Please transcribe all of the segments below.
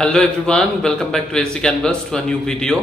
Hello everyone welcome back to AC canvas to a new video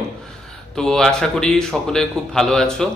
তো আশা করি সকলে খুব ভালো আছো।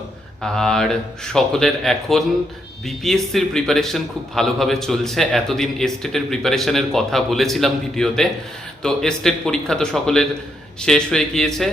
আর সকলের এখন বিপিএসসির প্রিপারেশন খুব ভালোভাবে চলছে। এতদিন এস্টেটের প্রিপারেশনের কথা বলেছিলাম ভিডিওতে। তো এস্টেট পরীক্ষা তো সকলের শেষ হয়ে গিয়েছে।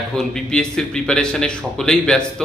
এখন বিপিএসসির প্রিপারেশনে সকলেই ব্যস্ত।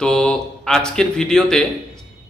তো আজকের ভিডিওতে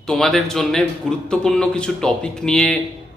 তোমাদের জন্য গুরুত্বপূর্ণ কিছু টপিক নিয়ে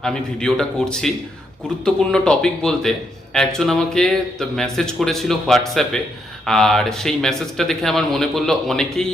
আমি ভিডিওটা করছি। গুরুত্বপূর্ণ টপিক বলতে একজন আমাকে মেসেজ করেছিল হোয়াটসঅ্যাপে আর সেই মেসেজটা দেখে আমার মনে পড়ল অনেকেই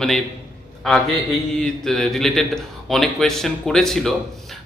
মানে আগে এই রিলেটেড অনেক কোয়েশ্চেন করেছিল।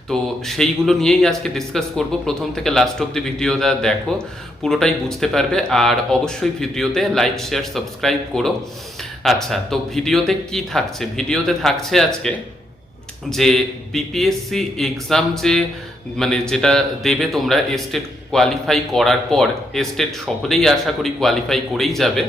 তো সেইগুলো নিয়েই আজকে ডিসকাস করব। প্রথম থেকে লাস্ট অব দি ভিডিওটা দেখো, পুরোটাই বুঝতে পারবে। আর অবশ্যই ভিডিওতে লাইক শেয়ার সাবস্ক্রাইব করো। আচ্ছা তো ভিডিওতে কি থাকছে? ভিডিওতে থাকছে আজকে যে বিপিএসসি এক্সাম যে মানে যেটা দেবে তোমরা এস্টেট কোয়ালিফাই করার পর এস্টেট সকলেই আশা করি কোয়ালিফাই করেই যাবে।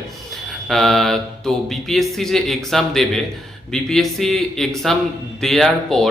তো বিপিএসসি যে এক্সাম দেবে বিপিএসসি এক্সাম দেওয়ার পর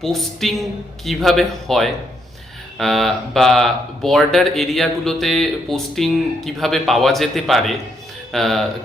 পোস্টিং কীভাবে হয় বা বর্ডার এরিয়াগুলোতে পোস্টিং কীভাবে পাওয়া যেতে পারে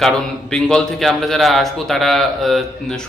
কারণ বেঙ্গল থেকে আমরা যারা আসব, তারা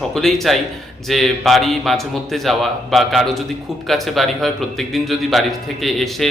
সকলেই চাই যে বাড়ি মাঝে মধ্যে যাওয়া বা কারও যদি খুব কাছে বাড়ি হয়, প্রত্যেকদিন যদি বাড়ির থেকে এসে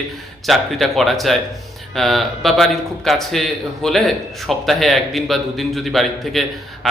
চাকরিটা করা যায় বা বাড়ির খুব কাছে হলে সপ্তাহে একদিন বা দুদিন যদি বাড়ির থেকে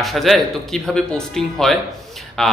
আসা যায়, তো কীভাবে পোস্টিং হয়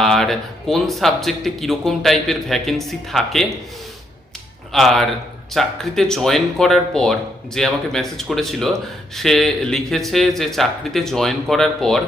আর কোন সাবজেক্টে কীরকম টাইপের ভ্যাকেন্সি থাকে, আর চাকরিতে জয়েন করার পর যে আমাকে মেসেজ করেছিল, সে লিখেছে যে চাকরিতে জয়েন করার পর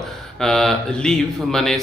লিভ মানে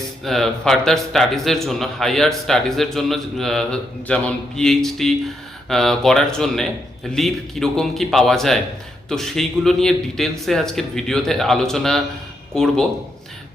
ফার্দার স্টাডিজের জন্য হাইয়ার স্টাডিজের জন্য যেমন পিএইচডি করার জন্যে লিভ কীরকম কি পাওয়া যায়? তো সেইগুলো নিয়ে ডিটেলসে আজকের ভিডিওতে আলোচনা করব।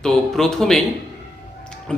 তো প্রথমেই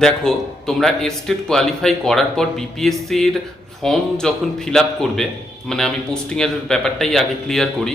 দেখো, তোমরা এস্টেট কোয়ালিফাই করার পর বিপিএসসির ফর্ম যখন ফিল করবে মানে আমি পোস্টিংয়ের ব্যাপারটাই আগে ক্লিয়ার করি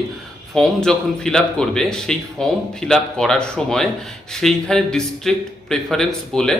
ফর্ম যখন ফিল করবে, সেই ফর্ম ফিল করার সময় সেইখানে ডিস্ট্রিক্ট প্রেফারেন্স বলে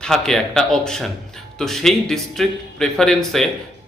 থাকে একটা অপশন তো সেই ডিস্ট্রিক্ট প্রেফারেন্সে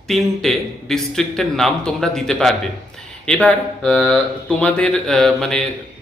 তিনটে ডিস্ট্রিক্টের নাম তোমরা দিতে পারবে। এবার তোমাদের মানে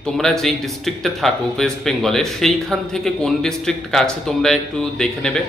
তোমরা যেই ডিস্ট্রিক্টে থাকো ওয়েস্ট বেঙ্গলে সেইখান থেকে কোন ডিস্ট্রিক্ট কাছে তোমরা একটু দেখে নেবে।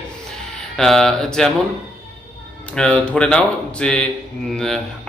যেমন ধরে নাও যে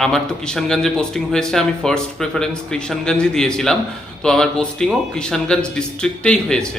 আমার তো কিষানগঞ্জে পোস্টিং হয়েছে, আমি ফার্স্ট প্রেফারেন্স কিষানগঞ্জই দিয়েছিলাম। তো আমার পোস্টিংও কিষানগঞ্জ ডিস্ট্রিক্টেই হয়েছে।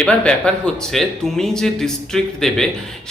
এবার ব্যাপার হচ্ছে, তুমি যে ডিস্ট্রিক্ট দেবে,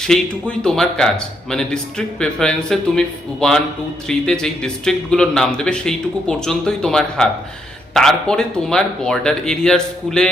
সেইটুকুই তোমার কাজ। মানে ডিস্ট্রিক্ট প্রেফারেন্সে তুমি ওয়ান টু থ্রিতে যেই ডিস্ট্রিক্টগুলোর নাম দেবে, সেইটুকু পর্যন্তই তোমার হাত। তারপরে তোমার বর্ডার এরিয়ার স্কুলে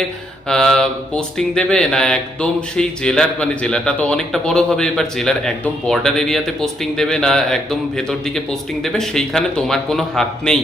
পোস্টিং দেবে না একদম সেই জেলার মানে জেলাটা তো অনেকটা বড় হবে, এবার জেলার একদম বর্ডার এরিয়াতে পোস্টিং দেবে না একদম ভেতর দিকে পোস্টিং দেবে, সেইখানে তোমার কোনো হাত নেই।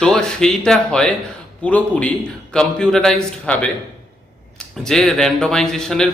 তো সেইটা হয় পুরোপুরি কম্পিউটারাইজড ভাবে, যে র্যান্ডমাইজেশনের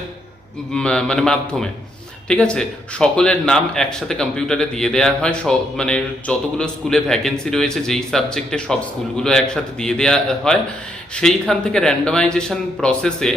মানে মাধ্যমে। ঠিক আছে? সকলের নাম একসাথে কম্পিউটারে দিয়ে দেওয়া হয় সব মানে যতগুলো স্কুলে ভ্যাকেন্সি রয়েছে, যেই সাবজেক্টে সব স্কুলগুলো একসাথে দিয়ে দেওয়া হয়, সেইখান থেকে র্যান্ডমাইজেশন প্রসেসে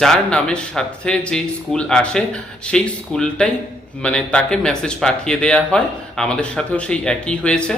যার নামের সাথে যেই স্কুল আসে, সেই স্কুলটাই মানে তাকে মেসেজ পাঠিয়ে দেওয়া হয়। আমাদের সাথেও সেই একই হয়েছে।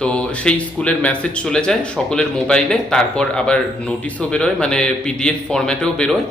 তো সেই স্কুলের মেসেজ চলে যায় সকলের মোবাইলে তারপর আবার নোটিশও বেরোয় মানে পিডিএফ ফরম্যাটেও বেরোয়।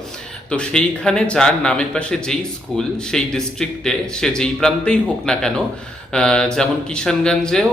তো সেইখানে যার নামের পাশে যেই স্কুল, সেই ডিস্ট্রিক্টে সে যেই প্রান্তেই হোক না কেন যেমন কিষানগঞ্জেও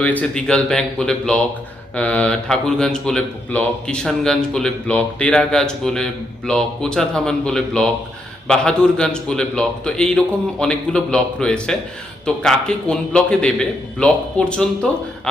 রয়েছে দিগাল ব্যাংক বলে ব্লক ঠাকুরগঞ্জ বলে ব্লক, কিষানগঞ্জ বলে ব্লক, টেরাগাছ বলে ব্লক, কোচাধামান বলে ব্লক, বাহাদুরগঞ্জ বলে ব্লক, তো এই রকম অনেকগুলো ব্লক রয়েছে। তো কাকে কোন ব্লকে দেবে? ব্লক পর্যন্ত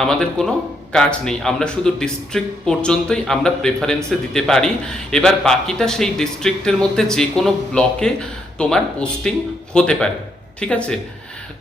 আমাদের কোনো কাজ নেই। আমরা শুধু ডিস্ট্রিক্ট পর্যন্তই আমরা প্রেফারেন্সে দিতে পারি। এবার বাকিটা সেই ডিস্ট্রিক্টের মধ্যে যে কোনো ব্লকে তোমার পোস্টিং হতে পারে। ঠিক আছে?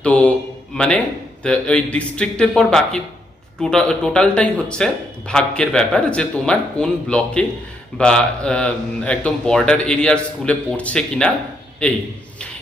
তো মানে ওই ডিস্ট্রিক্টের পর বাকি টোটাল টোটালটাই হচ্ছে ভাগ্যের ব্যাপার যে তোমার কোন ব্লকে বা একদম বর্ডার এরিয়ার স্কুলে পড়ছে কিনা, এই।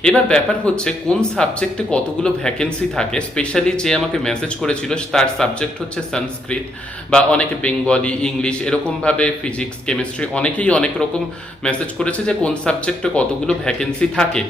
এবার ব্যাপার হচ্ছে, কোন সাবজেক্টে কতগুলো ভ্যাকেন্সি থাকে? স্পেশালি যে আমাকে মেসেজ করেছিল, তার সাবজেক্ট হচ্ছে সংস্কৃত বা অনেকে বেঙ্গলি ইংলিশ এরকমভাবে ফিজিক্স কেমিস্ট্রি অনেকেই অনেক রকম মেসেজ করেছে যে কোন সাবজেক্টে কতগুলো ভ্যাকেন্সি থাকে।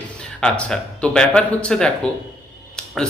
আচ্ছা তো ব্যাপার হচ্ছে দেখো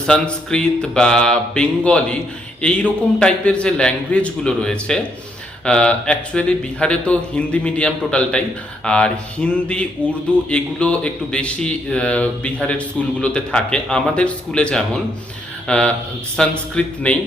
সংস্কৃত বা বেঙ্গলি এই রকম টাইপের যে ল্যাঙ্গুয়েজগুলো রয়েছে অ্যাকচুয়ালি বিহারে তো হিন্দি মিডিয়াম টোটালটাই আর হিন্দি, উর্দু এগুলো একটু বেশি বিহারের স্কুলগুলোতে থাকে। আমাদের স্কুলে যেমন সংস্কৃত নেই,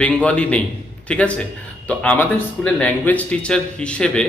বেঙ্গলি নেই, ঠিক আছে? তো আমাদের স্কুলে ল্যাঙ্গুয়েজ টিচার হিসেবে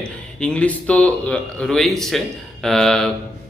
ইংলিশ তো রয়েইছে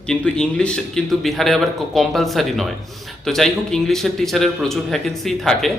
কিন্তু ইংলিশ কিন্তু বিহারে আবার কম্পালসারি নয়। তো যাই হোক ইংলিশের টিচারের প্রচুর ভ্যাকেন্সি থাকে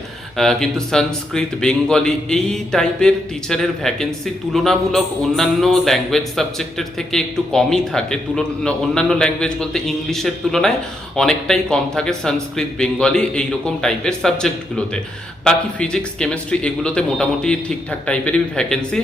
কিন্তু সংস্কৃত, বেঙ্গলি এই টাইপের টিচারের ভ্যাকেন্সি তুলনামূলক অন্যান্য ল্যাঙ্গুয়েজ সাবজেক্টের থেকে একটু কমই থাকে। তুলনা, অন্যান্য ল্যাঙ্গুয়েজ বলতে ইংলিশের তুলনায় অনেকটাই কম থাকে সংস্কৃত, বেঙ্গলি এইরকম টাইপের সাবজেক্টগুলোতে বাকি ফিজিক্স কেমিস্ট্রি এগুলোতে মোটামুটি ঠিকঠাক টাইপেরই ভ্যাকেন্সি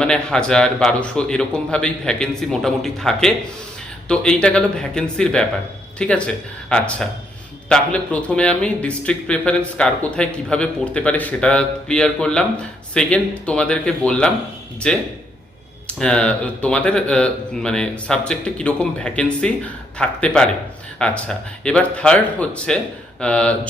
মানে হাজার, বারোশো এরকমভাবেই ভ্যাকেন্সি মোটামুটি থাকে। তো এইটা গেল ভ্যাকেন্সির ব্যাপার, ঠিক আছে? আচ্ছা। তাহলে প্রথমে আমি ডিস্ট্রিক্ট প্রেফারেন্স কার কোথায় কীভাবে পড়তে পারে সেটা ক্লিয়ার করলাম। সেকেন্ড তোমাদেরকে বললাম যে তোমাদের মানে সাবজেক্টে কীরকম ভ্যাকেন্সি থাকতে পারে। আচ্ছা এবার থার্ড হচ্ছে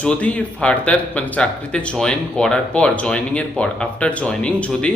যদি ফার্দার মানে চাকরিতে জয়েন করার পর জয়নিংয়ের পর আফটার জয়নিং যদি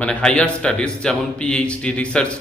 মানে হাইয়ার স্টাডিজ যেমন পিএইচডি রিসার্চ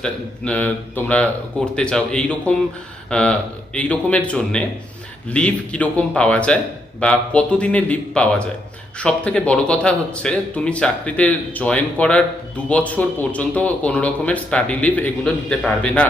তোমরা করতে চাও, এইরকম এই রকমের জন্যে লিভ কীরকম পাওয়া যায় বা কতদিনে লিভ পাওয়া যায়? সব থেকে বড় কথা হচ্ছে তুমি চাকরিতে জয়েন করার দু বছর পর্যন্ত কোনো রকমের স্টাডি লিভ এগুলো নিতে পারবে না।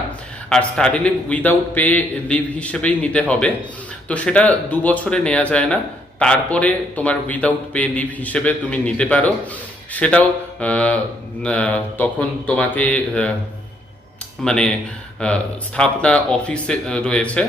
আর study leave without pay leave হিসেবেই নিতে হবে। তো সেটা দু বছরে নেওয়া যায় না। তারপরে তোমার উইদাউট পে লিভ হিসেবে তুমি নিতে পারো। সেটাও তখন তোমাকে মানে স্থাপনা অফিসে রয়েছে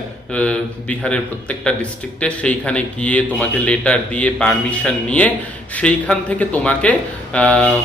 বিহারের প্রত্যেকটা ডিস্ট্রিক্টে সেইখানে গিয়ে তোমাকে লেটার দিয়ে পারমিশন নিয়ে সেইখান থেকে তোমাকে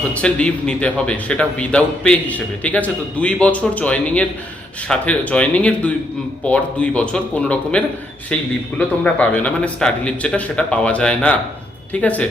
হচ্ছে লিভ নিতে হবে। সেটা উইদাউট পে হিসেবে, ঠিক আছে? তো দুই বছর জয়নিংয়ের সাথে জয়নিংয়ের দুই পর দুই বছর কোনো রকমের সেই লিভগুলো তোমরা পাবে না। মানে স্টাডি লিভ যেটা, সেটা পাওয়া যায় না। ঠিক আছে?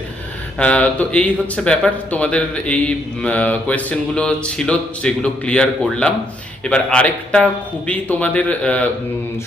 তো এই হচ্ছে ব্যাপার। তোমাদের এই কোয়েশ্চেনগুলো ছিল, যেগুলো ক্লিয়ার করলাম। এবার আরেকটা খুবই তোমাদের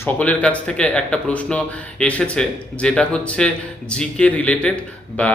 সকলের কাছ থেকে একটা প্রশ্ন এসেছে, যেটা হচ্ছে জিকে রিলেটেড বা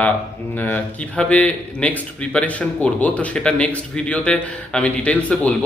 কীভাবে নেক্সট প্রিপারেশন করব, তো সেটা নেক্সট ভিডিওতে আমি ডিটেলসে বলব।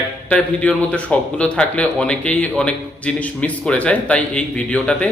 একটা ভিডিওর মধ্যে সবগুলো থাকলে অনেকেই অনেক জিনিস মিস করে যায়, তাই এই ভিডিওটাতে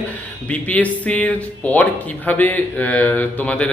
বিপিএসসির পর কীভাবে তোমাদের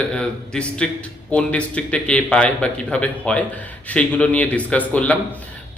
ডিস্ট্রিক্ট কোন ডিস্ট্রিক্টে কে পায় বা কীভাবে হয়, সেইগুলো নিয়ে ডিসকাস করলাম।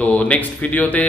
তো নেক্সট ভিডিওতে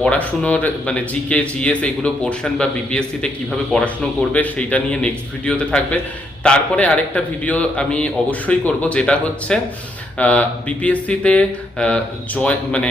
পড়াশুনোর মানে জিকে জিএস এগুলো পোর্শন বা বিপিএসসিতে কীভাবে পড়াশুনো করবে সেইটা নিয়ে নেক্সট ভিডিওতে থাকবে। তারপরে আরেকটা ভিডিও আমি অবশ্যই করব, যেটা হচ্ছে বিপিএসসিতে জয় মানে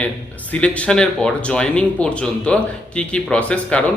সিলেকশনের পর জয়নিং পর্যন্ত কি কি প্রসেস কারণ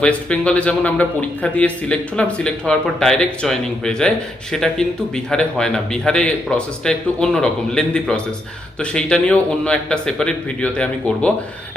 ওয়েস্ট বেঙ্গলে যেমন আমরা পরীক্ষা দিয়ে সিলেক্ট হলাম সিলেক্ট হওয়ার পর ডাইরেক্ট জয়নিং হয়ে যায়, সেটা কিন্তু বিহারে হয় না। বিহারে প্রসেসটা একটু অন্যরকম লেন্দি প্রসেস তো সেইটা নিয়েও অন্য একটা সেপারেট ভিডিওতে আমি করব।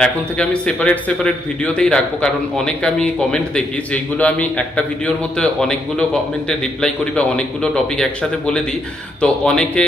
এখন থেকে আমি সেপারেট সেপারেট ভিডিওতেই রাখব, কারণ অনেক আমি কমেন্ট দেখি, যেইগুলো আমি একটা ভিডিওর মধ্যে অনেকগুলো কমেন্টে রিপ্লাই করি বা অনেকগুলো টপিক একসাথে বলে দিই। তো অনেকে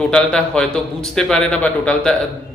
টোটালটা হয়তো বুঝতে পারে না বা টোটালটা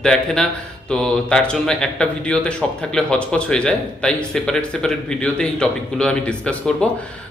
দেখে না, তো তার জন্য একটা ভিডিওতে সব থাকলে হচপচ হয়ে যায়। তাই সেপারেট সেপারেট ভিডিওতে এই টপিকগুলো আমি ডিসকাস করব।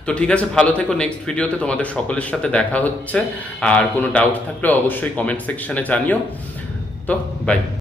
তো ঠিক আছে, ভালো থেকো। নেক্সট ভিডিওতে তোমাদের সকলের সাথে দেখা হচ্ছে। আর কোনো ডাউট থাকলে অবশ্যই কমেন্ট সেকশানে জানিও। তো বাই